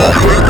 Oh,